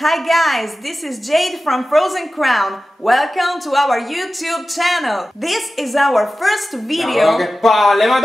Hi guys, this is Jade from Frozen Crown. Welcome to our YouTube channel. This is our first video. No, che palle, ma!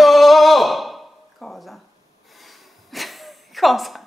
Cosa? Cosa?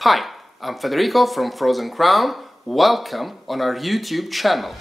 Hi, I'm Federico from Frozen Crown. Welcome on our YouTube channel.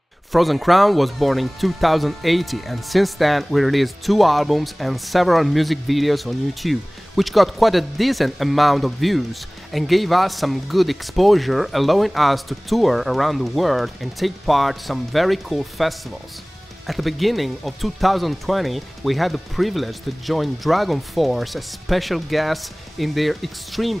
Frozen Crown was born in 2080 and since then we released two albums and several music videos on YouTube, which got quite a decent amount of views and gave us some good exposure allowing us to tour around the world and take part some very cool festivals. At the beginning of 2020, we had the privilege to join Dragonforce as special guests in their Extreme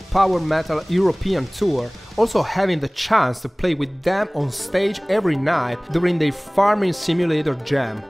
Power Metal European tour, also having the chance to play with them on stage every night during their Farming Simulator Jam.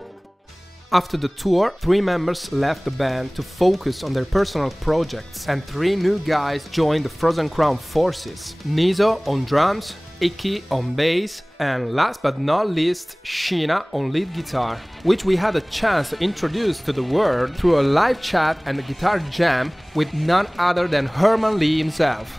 After the tour, three members left the band to focus on their personal projects, and three new guys joined the Frozen Crown forces. Niso on drums, Ikki on bass, and last but not least, Sheena on lead guitar, which we had a chance to introduce to the world through a live chat and a guitar jam with none other than Herman Li himself.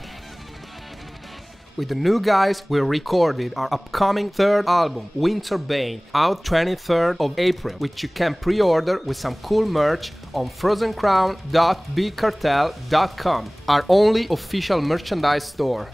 With the new guys, we recorded our upcoming third album, Winterbane, out 23rd of April, which you can pre-order with some cool merch on frozencrown.bigcartel.com, our only official merchandise store.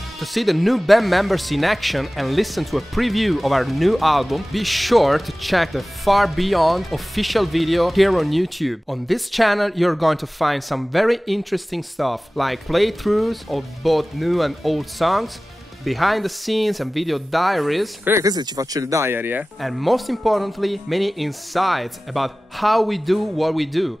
To see the new band members in action and listen to a preview of our new album, be sure to check the Far Beyond official video here on YouTube. On this channel you're going to find some very interesting stuff like playthroughs of both new and old songs, behind the scenes and video diaries. Questo ci faccio il diary, eh? And most importantly, many insights about how we do what we do,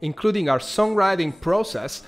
including our songwriting process.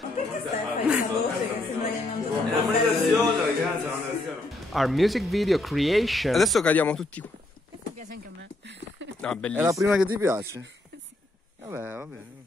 Our music video creation. Adesso cadiamo tutti qua. piace anche a me. No, È la prima che ti piace? Vabbè, va bene.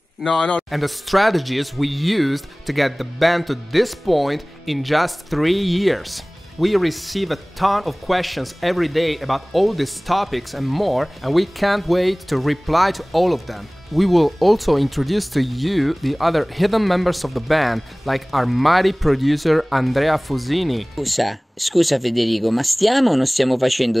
No, no. And the strategies we used to get the band to this point in just three years. We receive a ton of questions every day about all these topics and more, and we can't wait to reply to all of them. We will also introduce to you the other hidden members of the band, like our mighty producer Andrea Fusini, Scusa, scusa Federico, ma stiamo o non stiamo facendo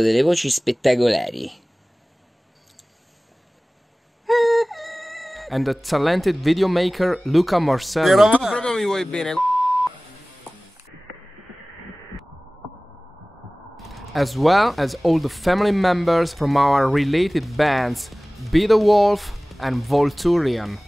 delle voci spettacolari? and the talented videomaker Luca Morselli. Era Tu proprio mi vuoi bene. As well as all the family members from our related bands Be the Wolf and Volturian.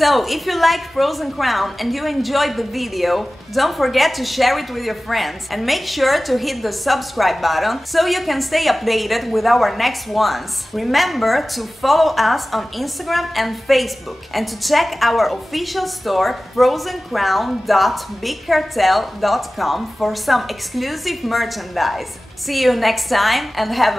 So, if you like Frozen Crown and you enjoyed the video, don't forget to share it with your friends and make sure to hit the subscribe button so you can stay updated with our next ones. Remember to follow us on Instagram and Facebook and to check our official store frozencrown.bigcartel.com for some exclusive merchandise. See you next time and have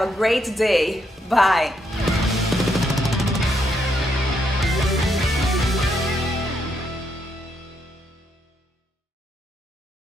a great day. Bye!